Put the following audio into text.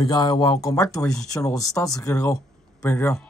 Hey guys, welcome back to my channel, Stars Go. Bên real.